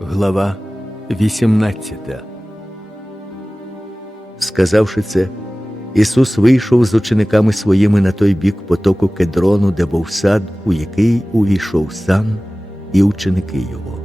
Глава 18 Сказавши це, Ісус вийшов з учениками своїми на той бік потоку кедрону, де був сад, у який увійшов сам і ученики його.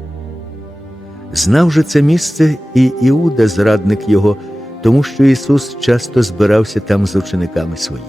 Знав же це місце і Іуда, зрадник його, тому що Ісус часто збирався там з учениками своїми.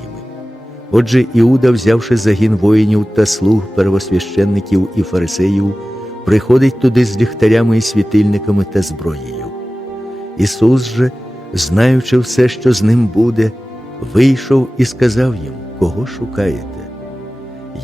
Отже, Іуда, взявши загін воїнів та слуг первосвященників і фарисеїв, приходить туди з ліхтарями і світильниками та зброєю. Ісус же, знаючи все, що з ним буде, вийшов і сказав їм, кого шукаєте.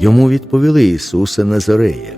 Йому відповіли Ісуса Назарея.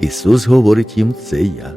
Ісус говорить їм, це я.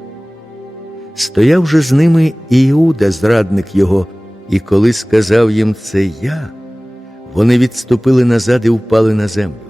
Стояв же з ними Іуда, зрадник його, і коли сказав їм це я, вони відступили назад і впали на землю.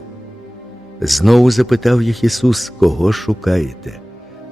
Знову запитав їх Ісус, кого шукаєте?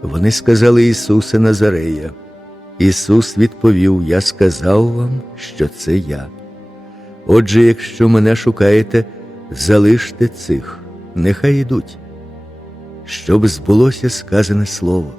Вони сказали Ісуса Назарея. Ісус відповів: Я сказав вам, що це я. Отже, якщо мене шукаєте, залиште цих, нехай ідуть. Щоб збулося сказане слово,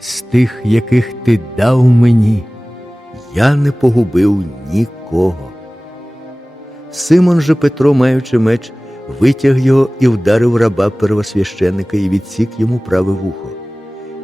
з тих, яких ти дав мені, я не погубив нікого. Симон же Петро, маючи меч, витяг його і вдарив раба первосвященника і відсік йому праве вухо.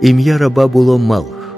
Ім'я раба було Малх.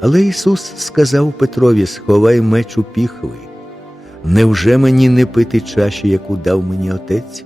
Але Ісус сказав Петрові: Сховай меч у піхви. Невже мені не пити чаші, яку дав мені отець?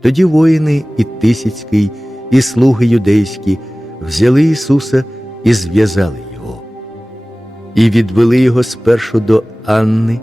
Тоді воїни і Тисяцький, і слуги юдейські взяли Ісуса і зв'язали Його, і відвели його спершу до Анни,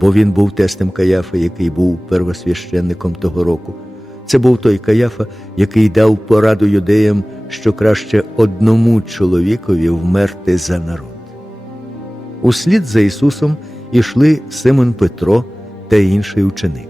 бо він був тестем Каяфа, який був первосвященником того року. Це був той Каяфа, який дав пораду юдеям, що краще одному чоловікові вмерти за народ. Услід за Ісусом ішли Симон Петро та інший ученик.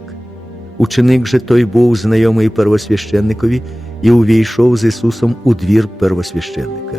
Ученик же той був знайомий первосвященникові і увійшов з Ісусом у двір первосвященника.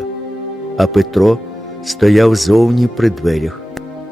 А Петро стояв зовні при дверях.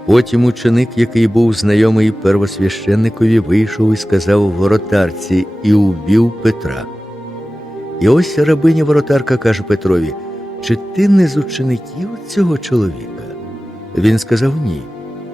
Потім ученик, який був знайомий первосвященникові, вийшов і сказав воротарці і убив Петра. І ось рабиня воротарка каже Петрові: Чи ти не з учеників цього чоловіка? Він сказав ні.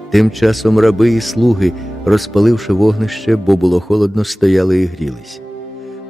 Тим часом раби і слуги, розпаливши вогнище, бо було холодно, стояли і грілись.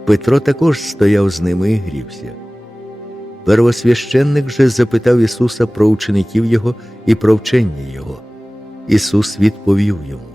Петро також стояв з ними і грівся. Первосвященник же запитав Ісуса про учеників Його і про вчення Його. Ісус відповів йому: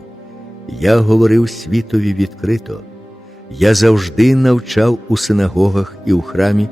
Я говорив світові відкрито, я завжди навчав у синагогах і у храмі,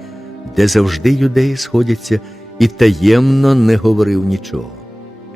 де завжди юдеї сходяться, і таємно не говорив нічого.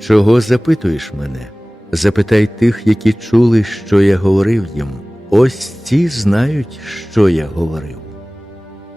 Чого запитуєш мене? Запитай тих, які чули, що я говорив їм. Ось ці знають, що я говорив.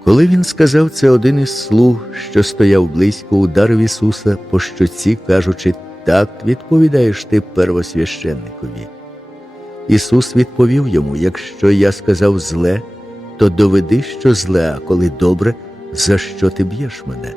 Коли він сказав це, один із слуг, що стояв близько, ударив Ісуса по щоці, кажучи, так відповідаєш ти первосвященникові. Ісус відповів йому: Якщо я сказав зле, то доведи, що зле, а коли добре, за що ти б'єш мене?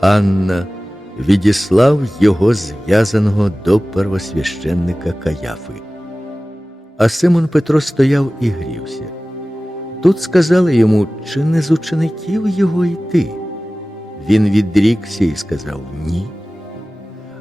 Анна відіслав його зв'язаного до первосвященника Каяфи. А Симон Петро стояв і грівся. Тут сказали йому, чи не з учеників його йти? Він відрікся і сказав ні.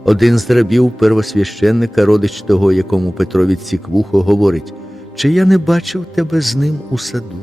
Один з рабів первосвященника, родич того, якому Петро відсік вухо, говорить, чи я не бачив тебе з ним у саду?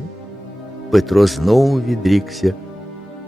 Петро знову відрікся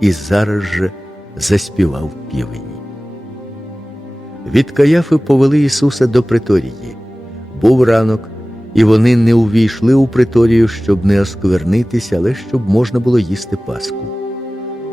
і зараз же заспівав півень. Від Каяфи повели Ісуса до приторії. Був ранок, і вони не увійшли у приторію, щоб не осквернитися, але щоб можна було їсти Пасху.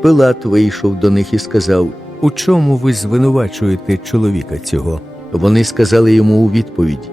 Пилат вийшов до них і сказав: У чому ви звинувачуєте чоловіка цього? Вони сказали йому у відповідь: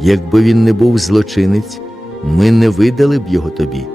якби він не був злочинець, ми не видали б його тобі.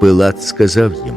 Пилат сказав їм: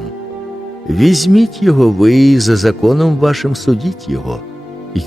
Візьміть його ви і за законом вашим судіть його.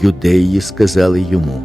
Юдеї сказали йому: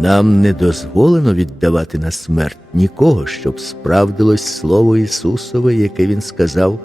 Нам не дозволено віддавати на смерть нікого, щоб справдилось слово Ісусове, яке Він сказав,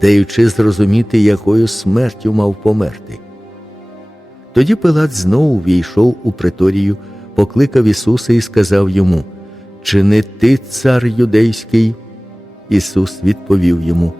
даючи зрозуміти, якою смертю мав померти. Тоді Пилат знову війшов у приторію, покликав Ісуса і сказав йому: Чи не ти цар юдейський? Ісус відповів йому: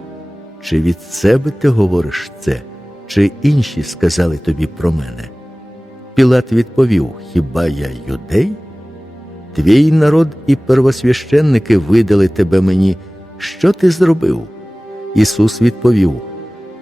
Чи від себе ти говориш це, чи інші сказали тобі про мене? Пілат відповів: Хіба я юдей? Твій народ і первосвященники видали тебе мені. Що ти зробив? Ісус відповів: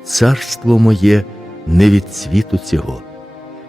Царство моє не від світу цього.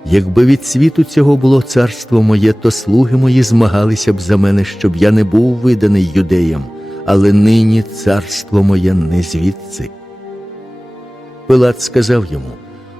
Якби від світу цього було царство моє, то слуги мої змагалися б за мене, щоб я не був виданий юдеям, але нині царство моє не звідси. Пилат сказав йому: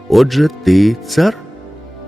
Отже, ти цар?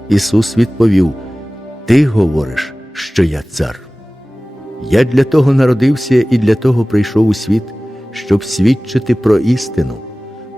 Ісус відповів: Ти говориш, що я цар. Я для того народився і для того прийшов у світ, щоб свідчити про істину.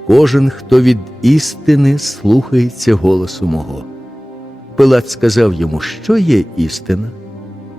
Кожен, хто від істини слухається голосу мого. Пилат сказав йому, що є істина,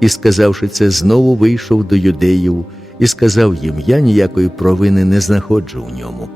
і, сказавши це, знову вийшов до юдеїв і сказав їм: Я ніякої провини не знаходжу в ньому.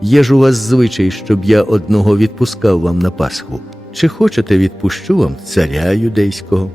Є ж у вас звичай, щоб я одного відпускав вам на Пасху. Чи хочете відпущу вам царя юдейського?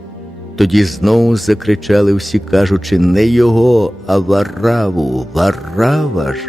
Тоді знову закричали всі, кажучи, не його, а Вараву. Варава ж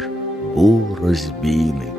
був розбійник.